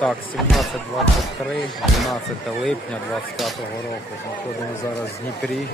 Так, 17.23, 12 липня 25 року. Знаходимо зараз в Дніпрі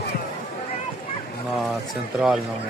на центральному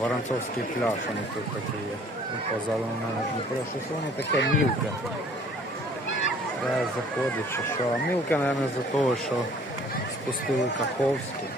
Воронцовський пляж. Вони тут такі є. Ну, мене Дніпро. Щось воно таке мілке. Треба заходить чи що. Мілке, мабуть, за того, що спустили Каховський.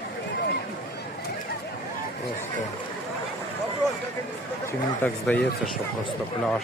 Просто мені так здається, що просто пляж.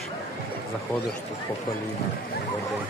Заходиш тут по коліна води.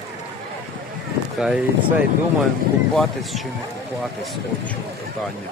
Та і це, і думаємо, купатись чи не купатись, от чому питання.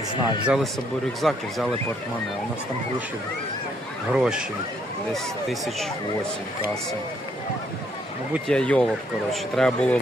Не знаю, взяли з собою рюкзак і взяли портмоне. У нас там гроші, гроші десь тисяч восім каси. Мабуть, я йолоп, коротше. Треба було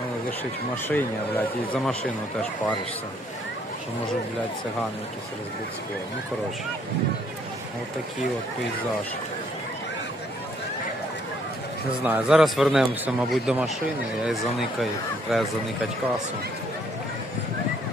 ну, лишити в машині, блядь, і за машину теж паришся. Що може, блядь, цигани якісь скло. Ну, коротше. Ось такий от пейзаж. Не знаю, зараз вернемося, мабуть, до машини. Я і заникаю, треба заникати касу.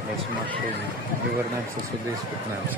Десь в машині. І вернемося сюди і спитнемося.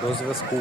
До зв'язку.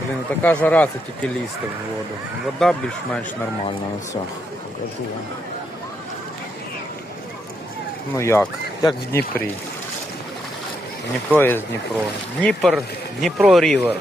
Блін, ну така жара, це тільки лізти в воду. Вода більш-менш нормальна, все. Покажу вам. Ну як? Як в Дніпрі. Дніпро є Дніпро. Дніпр, Дніпро Рівер.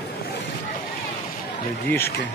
Людішки.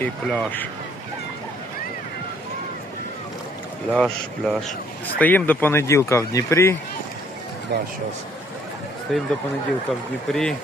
Ось пляж. Пляж, пляж. Стоїмо до понеділка в Дніпрі. Да, щас. Стоїмо до понеділка в Дніпрі.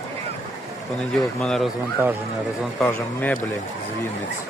В понеділок в мене розвантаження, розвантажимо меблі з Вінниць.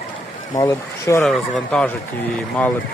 Мали б вчора розвантажити і мали б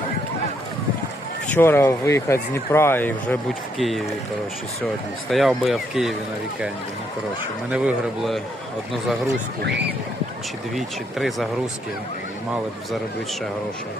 вчора виїхати з Дніпра і вже бути в Києві коротше, сьогодні. Стояв би я в Києві на вікенді. Ну, коротше, ми не вигребли одну загрузку, чи дві, чи три загрузки, і мали б заробити ще грошей.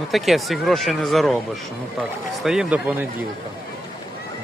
Ну таке, всі гроші не заробиш. Ну так, стоїмо до понеділка.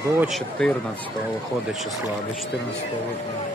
До 14 виходить числа, до 14 липня.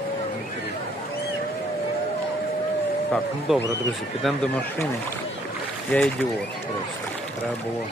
Так, ну добре, друзі, підемо до машини. Я ідіот просто. Треба було.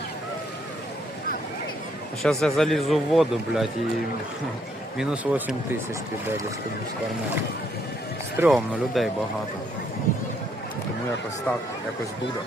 Зараз я залізу в воду, блядь, і мінус 8 тисяч піде десь комусь в карман. Стрьомно, людей багато. Тому якось так, якось буде.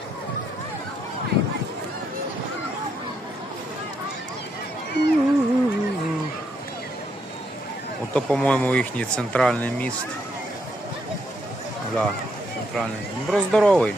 Ото, по-моєму, їхній центральний міст. Да, центральний. Дніпро здоровий.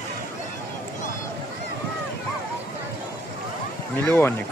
Мільйонник.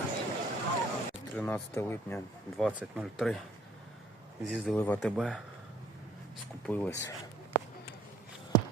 13 липня 20.03. З'їздили в АТБ, скупились.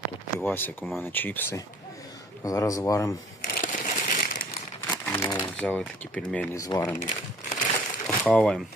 Тут півасик, у мене чіпси. Зараз зваримо. Ну, взяли такі пельмені, зваримо їх. Похаваємо.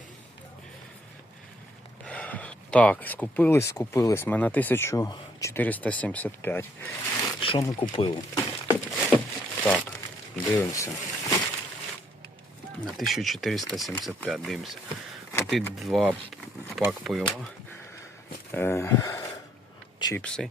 Так, скупились, скупились. Ми на 1475. Що ми купили? Так, дивимося. На 1475 дивимося. Оті два пак пива, е, чіпси,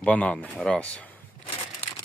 банани. Раз.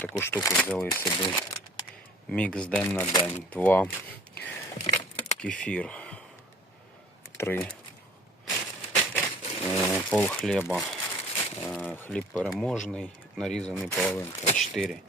Таку штуку взяли собі. Мікс день на день. Два. Кефір. Три. Е, пол хліба. Е, хліб переможний, нарізаний половинка. Чотири. Е,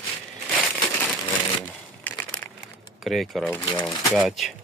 крекера взяв 5.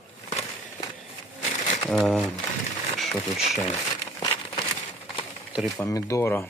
Е, що тут ще? Три помідора.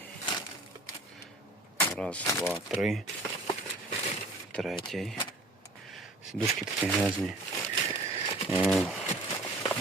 Раз, два, три. Третій. Сідушки такі грязні. Е,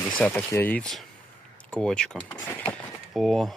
десяток яїць. Квочка. По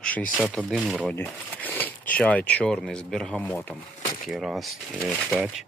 61 вроді. Чай чорний з бергамотом. Такий раз, три, п'ять.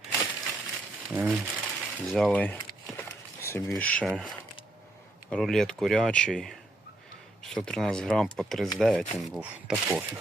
Е, Взяли собі ще рулет курячий. 113 грам по 39 він був. Та пофіг.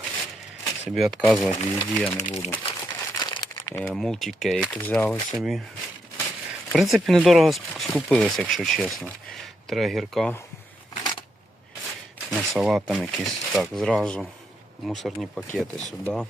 Собі відказувати в їді я не буду. Е, Мультикейк взяли собі. В принципі, недорого ск- скупились, якщо чесно. Три гірка. На салат там якийсь. Так, зразу мусорні пакети сюди.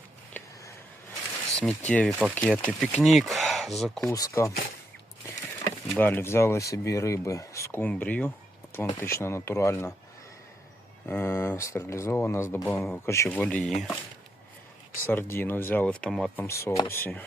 Сміттєві пакети. Пікнік, закуска. Далі взяли собі риби скумбрію. Атлантична натуральна. Е, стерилізована з добавленням коротше, в олії. Сардіну взяли в томатному соусі.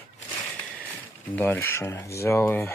Далі взяли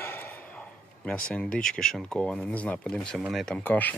м'ясо індички шинковане. Не знаю, подивимося, мене там каші.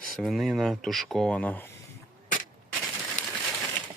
Свинина тушкована.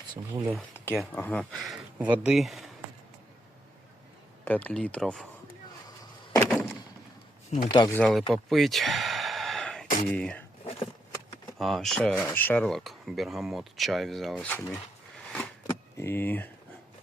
Цибуля таке, ага. Води 5 літрів. Ну так взяли попить. І. А, ще Шерлок, бергамот, чай взяли собі. І.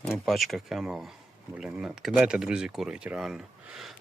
Ну пачка кемела. Блін, кидайте, друзі, курить, реально.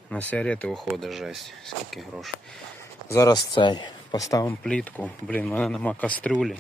На сигарети уходить жесть, скільки грошей. Зараз цей. Поставимо плітку. Блін, в мене нема кастрюлі.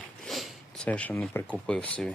Це я ще не прикупив собі.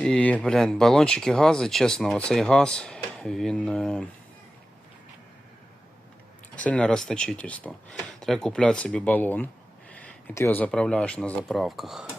І, блядь, балончики газу, чесно, оцей газ, він е, сильне розточительство. Треба купляти собі балон, і ти його заправляєш на заправках.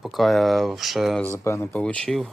Поки я ще ЗП не отримав,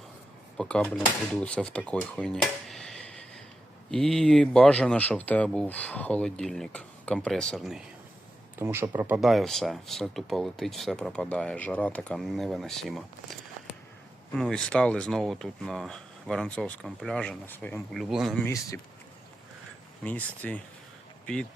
поки, блін, буду це в такій хуйні. І бажано, щоб в тебе був холодильник компресорний. Тому що пропадає все, все тупо летить, все пропадає. Жара така невиносима. Ну і стали знову тут на Воронцовському пляжі, на своєму улюбленому місці. Місці під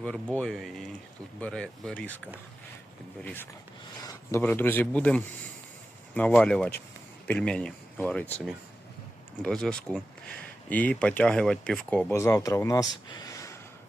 вербою і тут бере, берізка. Під берізка. Добре, друзі, будемо навалювати пельмені, варити собі. До зв'язку. І потягувати півко, бо завтра у нас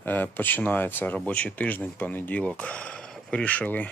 е, починається робочий тиждень, понеділок. Вирішили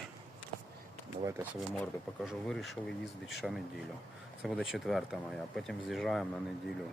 Давайте собі морди покажу. Вирішили їздити ще неділю. Це буде четверта моя. Потім з'їжджаємо на неділю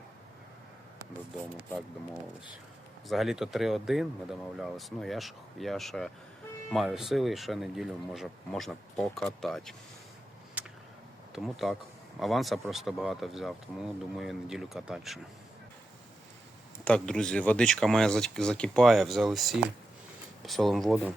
додому. Так домовились. Взагалі-то 3-1 ми домовлялися. Ну я ж я ще маю сили і ще неділю може, можна покатати. Тому так. Аванса просто багато взяв, тому думаю неділю катати ще. Так, друзі, водичка моя зак- закипає, взяли сіль, посолимо воду.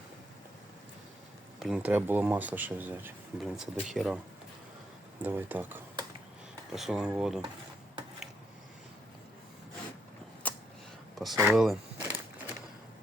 Блін, треба було масло ще взяти. Блін, це до хера. Давай так. Посолимо воду. Посолили.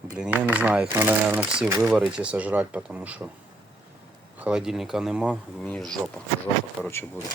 Блін, я не знаю, їх треба, мабуть, всі виварити і сожрати, тому що холодильника нема, мені жопа. Жопа, коротше, буде.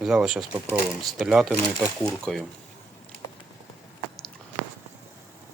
Взяла, зараз попробуємо. З телятиною та куркою.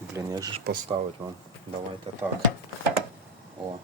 Блін, як же ж поставити вам? Давайте так. О.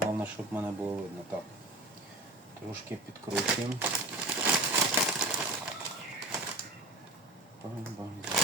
Головне, щоб мене було видно. Так. Трошки. Бам-бам.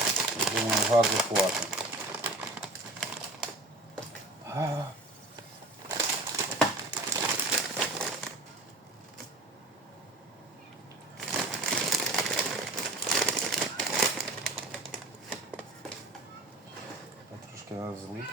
Думаю, газу хватить. Трошки розлив.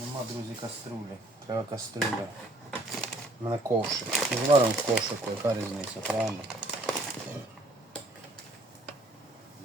Нема, друзі, каструлі. Треба кастрюля. У мене ковшик. Зваримо ковшику, яка різниця, правильно?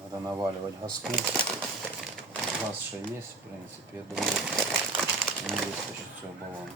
Треба навалювати газки. Газ ще є, в принципі, я думаю, не вистачить цього балону.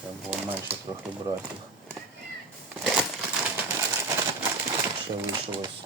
Треба було менше трохи брати їх. Ще лишилось.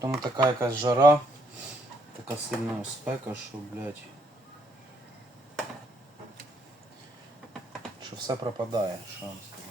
Тому така якась жара, така сильна спека, що, блядь, все пропадає, що вам скажу.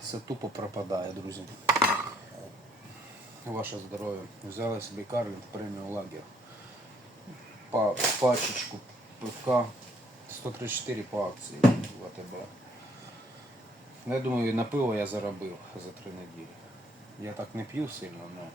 Все тупо пропадає, друзі. Ваше здоров'я. Взяли собі Карлін преміум лагер. Па пачечку пивка 134 по акції в АТБ. Ну, я думаю, на пиво я заробив за три неділі. Я так не п'ю сильно, але.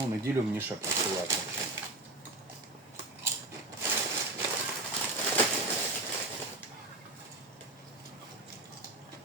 Ну, неділю мені ще працювати.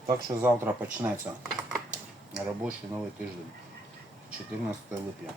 Так що завтра почнеться робочий новий тиждень. 14 липня.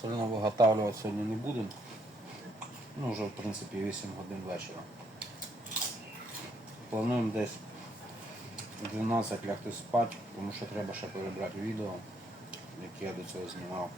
Сильно виготавлювати сьогодні не будемо. Ну, вже в принципі 8 годин вечора. Плануємо десь 12 лягти спати, тому що треба ще перебрати відео, яке я до цього знімав.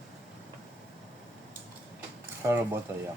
Та робота є.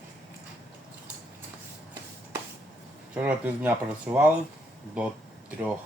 Вчора півдня працювали до трьох.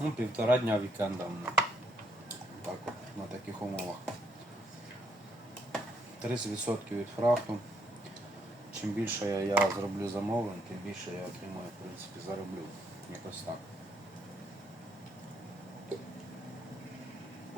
Ну, півтора дня вікенда. Так от, на таких умовах. 30% від фрахту. Чим більше я, зроблю замовлень, тим більше я отримаю, в принципі, зароблю. Якось так.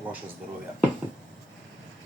Ваше здоров'я.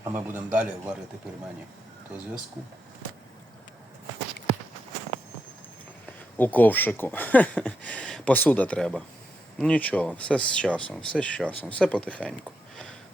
А ми будемо далі варити пельмені. До зв'язку. У ковшику. Посуда треба. Нічого, все з часом, все з часом, все потихеньку.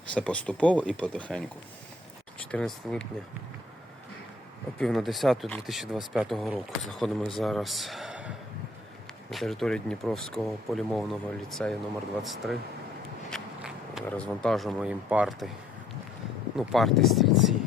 Все поступово і потихеньку. 14 липня о пів на 10 2025 року. Знаходимося зараз на території Дніпровського полімовного ліцею номер 23 Розвантажуємо їм парти. Ну, парти стільці.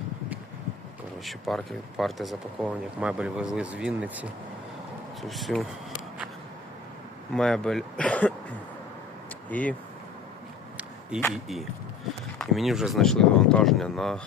Коротше, парки, парти запаковані, як мебель везли з Вінниці. Цю всю мебель. І, і, і, і. І мені вже знайшли навантаження на,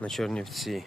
на Чернівці.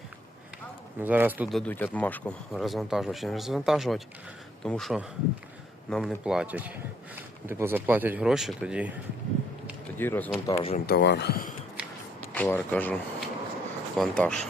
Ну, зараз тут дадуть отмашку розвантажувати чи не розвантажувати, тому що нам не платять. Типу заплатять гроші, тоді, тоді розвантажуємо товар. Товар кажу, вантаж.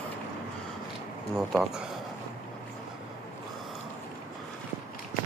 Ну так.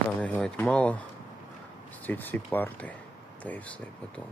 Там їх геть мало. Стільці парти. Та і все потім.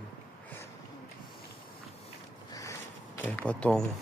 Та й потім.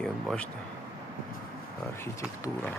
Такі от бачите. Архітектура.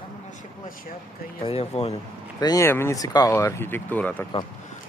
Там у нас ще площадка є. Та я понял. Та ні, мені цікава архітектура така.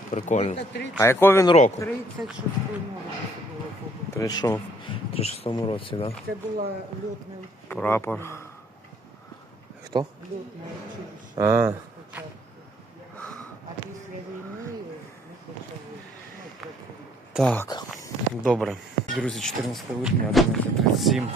Прикольна. Це 30 А якого він року? 36 номер це було побудовано. Три що? В 36-му році, так? Да? Це була льотна Прапор. Хто? льотна училище А, спочатку. А після війни ми почали ну, працювати. так. Добре. Друзі, 14 липня 11.37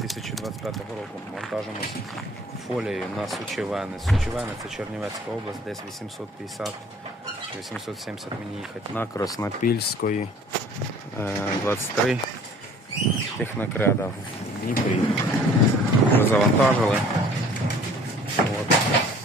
2025 року монтажимось фолією на Сучевени. Сучевени це Чернівецька область, десь 850 чи 870 мені їхати на Краснопільської е, 23 технокреда в Дніпрі. Ми завантажили. От,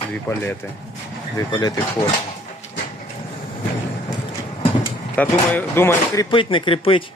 дві палети. Дві палети форми. Та думаю, думаю, кріпить, не кріпить.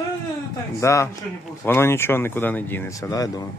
Вот это, да, ничего не. Воно нічого нікуди не дінеться, да, я думаю.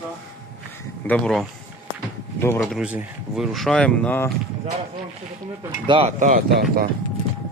Да. Добро. Добре, друзі. Вирушаємо на. Зараз вам всі документи. Да, та, та, та.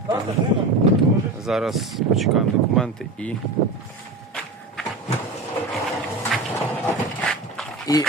Да, ну. Зараз почекаємо документи і. І,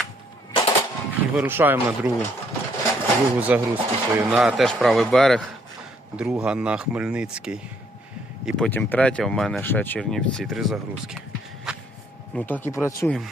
і вирушаємо на другу, другу загрузку свою. На теж правий берег, друга на Хмельницький. І потім третя в мене ще Чернівці, три загрузки. Ну так і працюємо.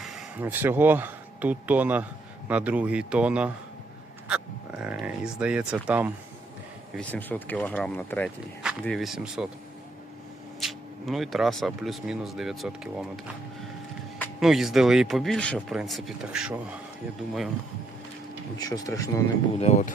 Всього тут тона, на другій тона. Е, І здається там 800 кг на третій. 2800. Ну і траса плюс-мінус 900 км. Ну, їздили і побільше, в принципі, так що я думаю, нічого страшного не буде. От.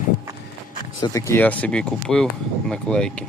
Все-таки я собі купив наклейки.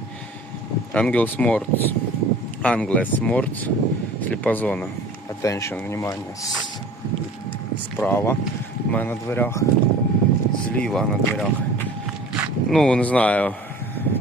Angels Morts. Angles Morts. Сліпозона. Attention, внимание. Справа у мене на дверях. Зліва на дверях. Ну, не знаю.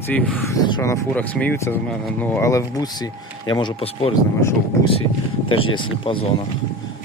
Ці, що на фурах сміються з мене, ну, але в бусі, я можу поспорити з ними, що в бусі теж є сліпа зона.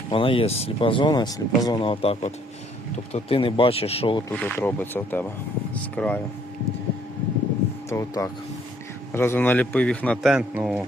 Вона є сліпа зона, сліпа зона отак от. Тобто ти не бачиш, що тут от робиться в тебе з краю. То отак. Разом наліпив їх на тент, ну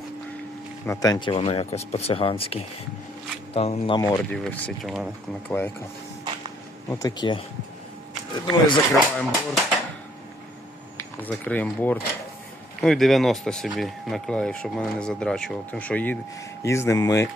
на тенті воно якось по-циганськи. Там на морді висить у мене наклейка. Ну таке. Я думаю, закриваємо борт. Закриємо борт. Ну і 90 собі наклеїв, щоб мене не задрачувало. Тому що їд- їздимо ми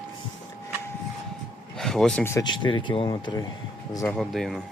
84 км за годину.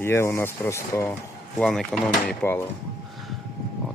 Є у нас просто план економії палива.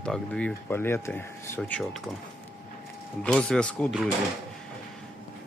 Отак, дві палети, все чітко. До зв'язку, друзі.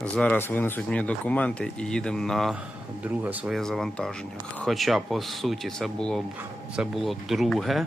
Зараз винесуть мені документи і їдемо на друге своє завантаження. Хоча, по суті, це було б це було друге.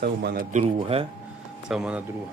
Це у мене друге. Це у мене друге.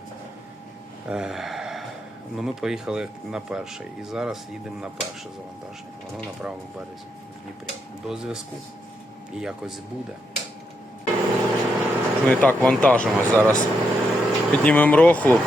Ех, ну ми поїхали на перше. І зараз їдемо на перше завантаження. Воно на правому березі в Дніпрі. До зв'язку. І якось буде. Ну і так, вантажимось зараз. Піднімемо рохлу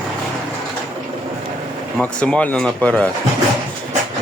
максимально наперед.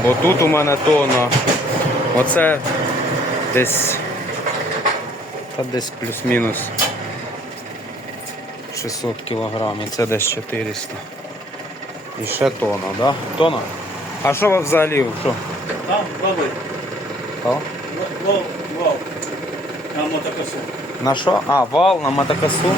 Бо тут у мене тона. Оце десь. Та десь плюс-мінус 600 кілограмів, це десь 400. І ще тона, да? Тона? А що ви взагалі? Що? Там лови. Лов, лов. На мотокосу. На що? А, вал на мотокосу.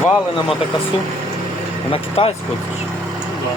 Вали на мотокосу. На китайську це ж. Да.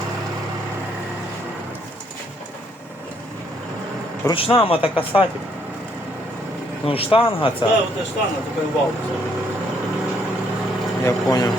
Ручна мотокоса. типу. Ну, штанга Да, ця. вот это штанга, такой вал. Я понял.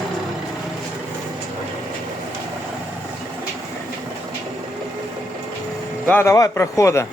Да, давай, проходи.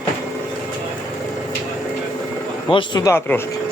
Може сюди трошки.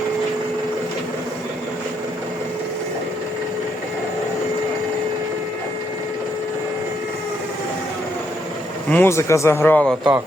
Музика заграла, так.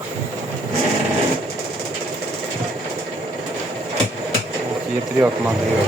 Ятрет мадрет.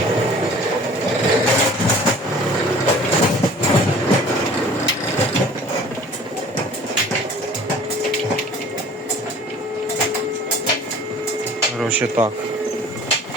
Короче так.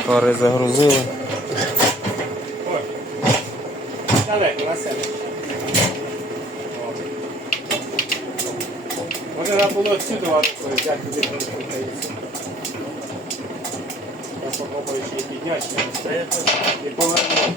Кари загрузили. Далеко, на себе. Треба було. Я попробую ще підняти. І повернути.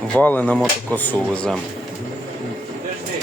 Вали на мотокосу веземо. Подожди,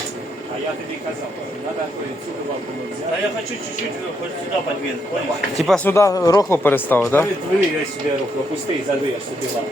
а я тобі казав, треба отсюди вакуум взяти. Да я хочу чуть-чуть хоть сюда подвинуть, понял? Типа сюди рохло переставив, так? Да? Двери я себе руку, опусти і задуєш собі лапу.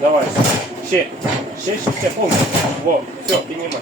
Давай. Ще. Ще, ще, ще, повністю. Во, все, піднімай.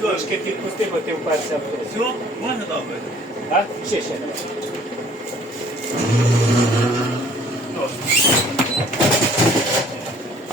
Трошки підпусти, бо ти вперся в гру. Все, можно добавить? А? Ще, ще.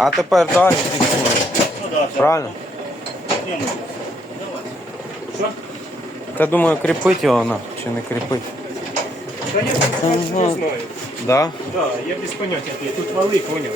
А тепер далі фіксуємо. Ну да. Правильно? Не, ну, Що? Та думаю, кріпить його на, чи не кріпить. Конечно, не знаю. Да? Да, я без поняття. Я тут вали, поняв.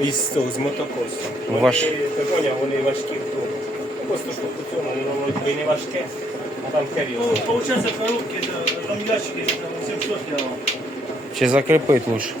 Із цього, з мотокосу. Ваш- Вони, Ти поняв, вони важкі в. Просто що по цьому, воно вроде не важке, а там ну, керівно. получается коробки, да, там ящики, там 700 сделал. Чи закріпить лучше?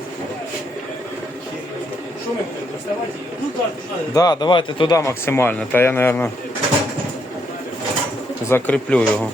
Що ми будемо доставати її? Ну так, надо. Да, давайте туди максимально, та я, мабуть, закріплю його.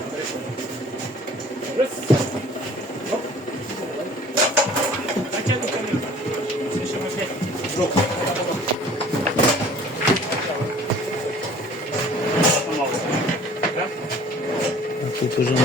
Тут уже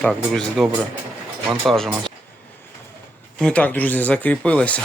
Так, друзі, добре. Вантажимо. Ну і так, друзі, закріпилися.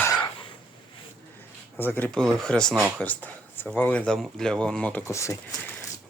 Закріпили в хрест навхрест. Це вали для мотокоси.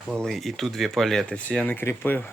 Вали. І тут дві палети. Всі я не кріпив.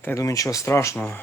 Та я думаю, нічого страшного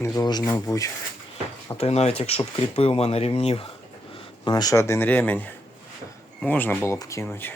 не должно бути. А то й навіть якщо б кріпив у мене рівнів, у мене ще один ремінь. Можна було б кинути.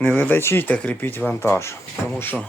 Не ледачіть та кріпіть вантаж. Тому що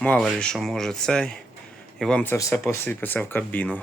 мало ли що може цей. І вам це все посипеться в кабіну.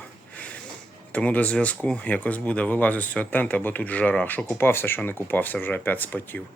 Тому до зв'язку якось буде вилазю з цього тента, бо тут жара. Що купався, що не купався, вже опять спотів.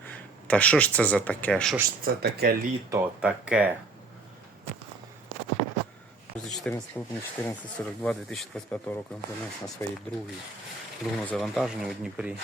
Та що ж це за таке? Що ж це таке літо таке? 14 липня 14.42 2025 року на своїй другій, другому завантаженні у Дніпрі.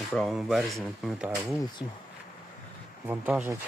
На правому березі, не пам'ятаю вулицю. Вантажать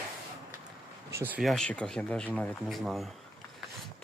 щось в ящиках, я навіть навіть не знаю.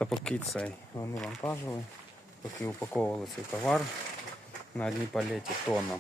Та поки цей вони вантажили, поки упаковували цей товар на одній палеті тонна.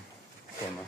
тонна.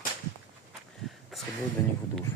Сходили до них душ.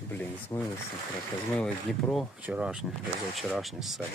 Блін, змилися трохи. Змили Дніпро вчорашнє, позавчорашнє з себе.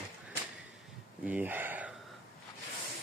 І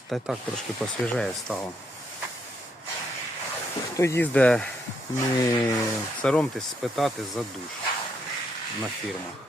та й так трошки посвіжає стало. Хто їздить, не соромтесь спитати за душ на фірмах.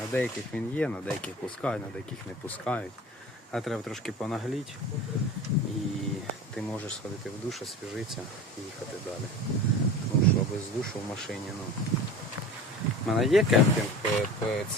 На деяких він є, на деяких пускають, на деяких не пускають. А треба трошки понагліть і ти можеш сходити в душ, освіжитися і їхати далі. Тому що без душу в машині, ну. У мене є кемпінг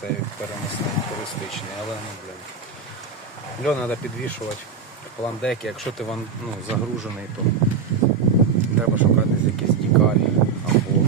цей переносний туристичний, але ну блін. Льон треба підвішувати. План деки, якщо ти ну, загружений, то треба шукати якісь дікалі або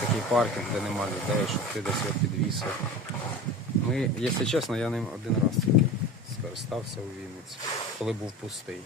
такий паркінг, де немає людей, щоб ти десь його підвісив. Ми, якщо чесно, я ним один раз тільки скористався у Вінниці, коли був пустий.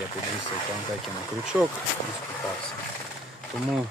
Я підвісив плантеки на крючок і скупався. Тому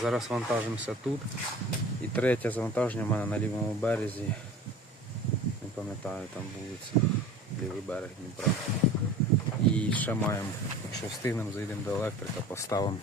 зараз вантажимося тут. І третє завантаження в мене на лівому березі. Не пам'ятаю, там вулиця, лівий берег Дніпра. І ще маємо, якщо встигнемо, зайдемо до електрика, поставимо.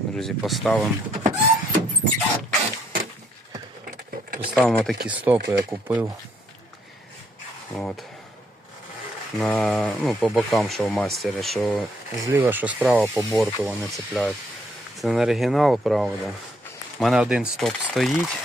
Друзі, поставимо. Поставимо такі стопи, я купив. От. На, ну, по бокам шоу-мастері, що зліва, що справа по борту вони цепляють. Це не оригінал, правда. У мене один стоп стоїть.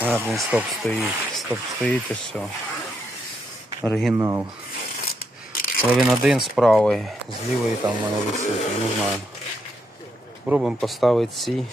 У мене один стоп стоїть. Стоп стоїть і все. Оригінал. Але він один з правої, з лівої там в мене висить, не знаю. Пробуємо поставити ці.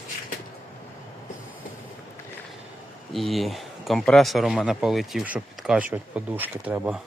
І компресор у мене полетів, щоб підкачувати подушки треба.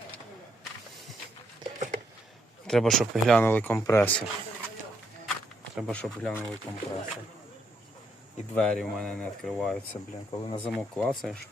Треба, щоб глянули компресор. Треба, щоб глянули компресор. І двері в мене не відкриваються, блін. Коли на замок клацаєш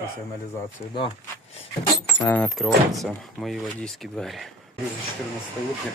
на сигналізацію, да. в мене не відкриваються мої водійські двері. 14 липня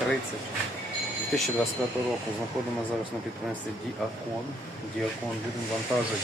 15.30 2025 року знаходимося зараз на підприємстві Діакон. Діакон будемо вантажити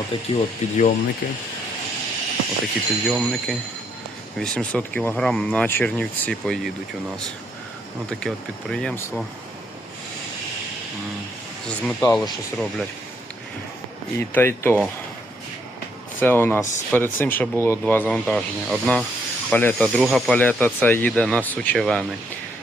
отакі от підйомники. Отакі підйомники. 800 кг на Чернівці поїдуть у нас. Ось таке от підприємство. З металу щось роблять. І та й то. Це у нас перед цим ще було два завантаження. Одна палета, друга палета це їде на Сучевени.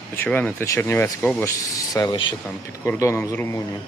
Сучевени це Чернівецька область, селище там під кордоном з Румунією.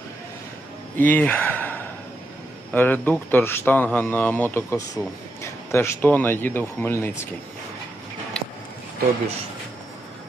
І редуктор штанга на мотокосу. Теж тона їде в Хмельницький. Тобі ж,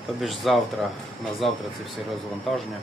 тобі ж завтра, на завтра ці всі розвантаження.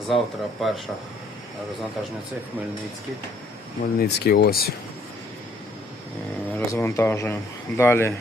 Завтра перша розвантаження це Хмельницький. Хмельницький ось. Е, Розвантажуємо. Далі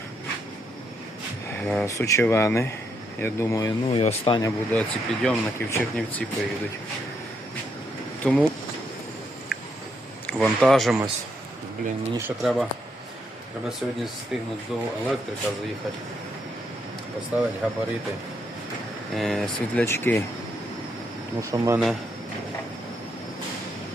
е, Сучевени. Я думаю, ну і остання буде ці підйомники в Чернівці поїдуть. Тому вантажимось. Блін, мені ще треба, треба сьогодні встигнути до електрика заїхати, поставити габарити, е, світлячки. Тому що в мене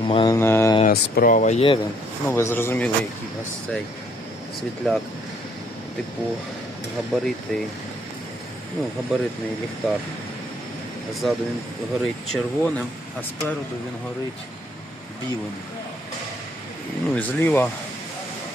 у мене справа є він. Ну ви зрозуміли, який у нас цей світляк. Типу габарити, ну, габаритний ліхтар. Ззаду він горить червоним, а спереду він горить білим. Ну і зліва,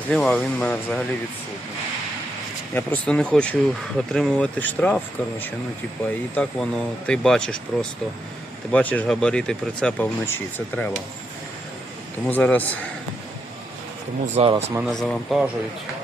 зліва він в мене взагалі відсутній. Я просто не хочу отримувати штраф, коротше, ну типа, і так воно, ти бачиш просто, ти бачиш габарити прицепа вночі, це треба. Тому зараз, тому зараз мене завантажують.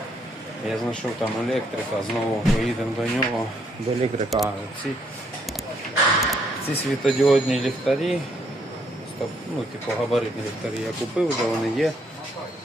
Я знайшов там електрика, знову поїдемо до нього, до електрика. Ці, ці світодіодні ліхтарі, ну, типу габаритні ліхтарі я купив, вже вони є.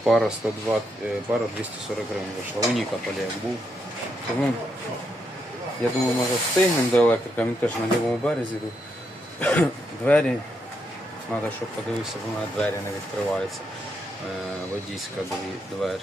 Пара 102, е, пара 240 гривень вийшла. У Ніка Полєк був. Тому я думаю, може встигнемо до електрика, він теж на лівому березі тут. Двері. Треба, щоб подивився, бо мене двері не відкриваються. Е, водійська двері.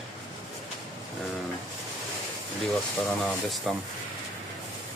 Ліва сторона десь там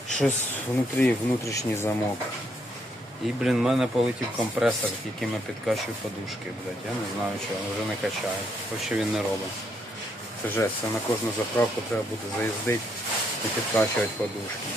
щось внутрі, внутрішній замок. І, блін, в мене полетів компресор, яким я підкачую подушки, блядь. Я не знаю, чого, вже не качає. Хоч що він не робить. Це жесть, це на кожну заправку треба буде заїздити і підкачувати подушки.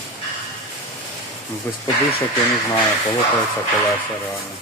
Без подушок я не знаю, полопаються колеса реально.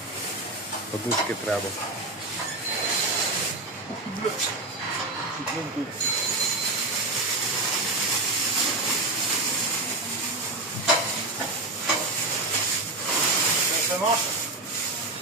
Подушки треба. Наше?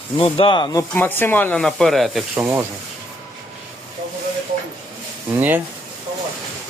Ну да, ну максимально наперед, якщо можна. Там уже не получится. Ні?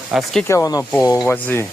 А скільки воно по вазі?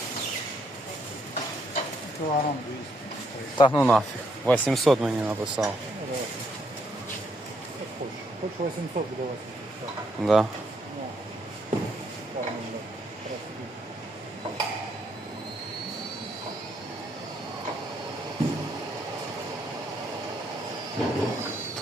Килограмм 200. Та ну нафіг. 800 мені написав. Хочешь. Хочешь 800 буде 800. Да. Правильно, да. Раз,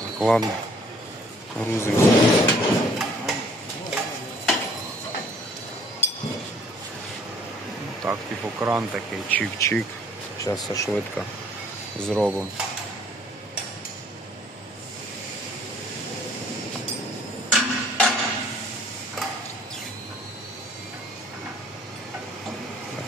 Так, ладно. Грузимося. Так, типу кран такий, чик-чик. Зараз все швидко зробимо.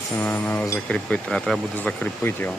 Це треба закріпити, треба буде закріпити його.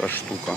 Така штука.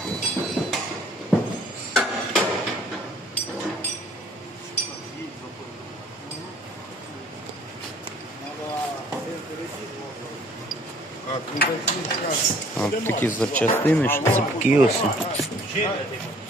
От такі запчастини, цепки ось.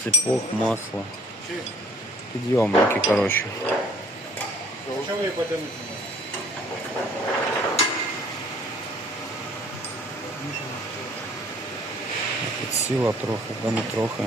Цепок, масло. Підйомники, коротше. Потягнути? Підсіла трохи, да не трохи.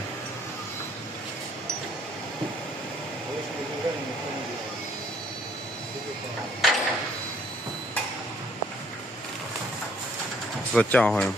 Затягуємо.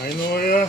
Майнує.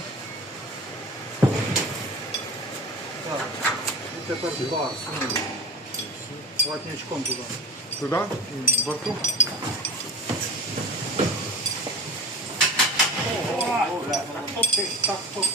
Так. І тепер бар. Ватнячком туди. Туди? В борту. Так, так,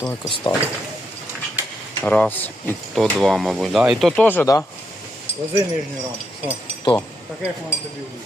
То якось так. Раз. І то два, мабуть. Да? І то теж, так? Да? Вози нижню рамку. То. Так як воно тобі буде?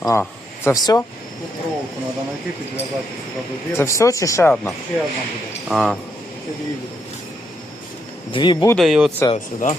А, це все? Тут проволоку треба знайти, підв'язати сюди до дірки. Це все чи ще одна? Ще одна буде. А. Ще дві буде. Дві буде і оце ось, так? Да?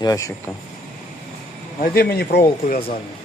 Ящик там. Найди мені проволоку в'язальну.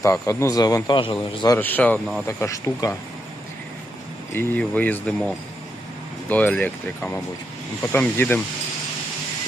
Так, одну завантажили, зараз ще одна така штука. І виїздимо до електрика, мабуть. Потім їдемо,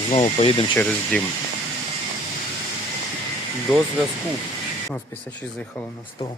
знову поїдемо через дім. До зв'язку. У нас 56 заїхали на 100.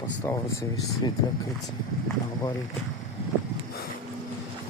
Поставили свій світляки, це говорить.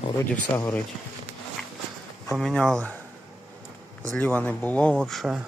Вроді все горить. Поміняли. Зліва не було взагалі.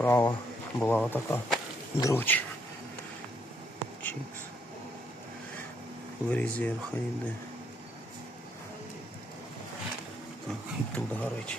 Справа була отака друч. Чікс. В резерв хай йде. Так, і тут горить.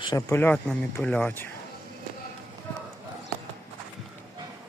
Ще пилять нам і пилять.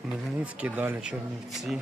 Хмельницький, далі Чернівці.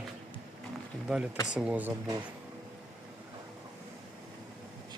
І далі те село забув.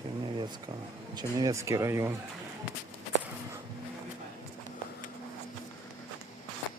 Чернівецька. Чернівецький район.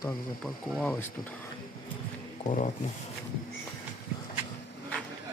Так, запаркувались тут. Акуратно.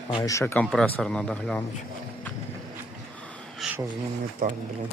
А, і ще компресор треба глянути. Що з ним не так, блін.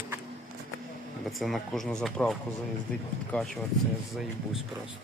Бо це на кожну заправку заїздить, підкачуватися, я заїбусь просто.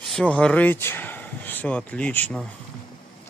Все горить, все отлично.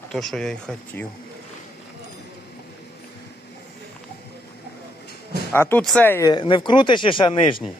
То, що я і хотів. А тут цей не вкрутиш ще нижній.